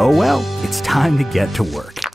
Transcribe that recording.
Oh well, it's time to get to work.